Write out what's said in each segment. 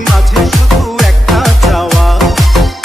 মাঝে শুধু একটা চাওয়া।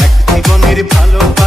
এক জীবনের ভালো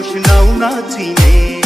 মানুষ নাও নাচিনে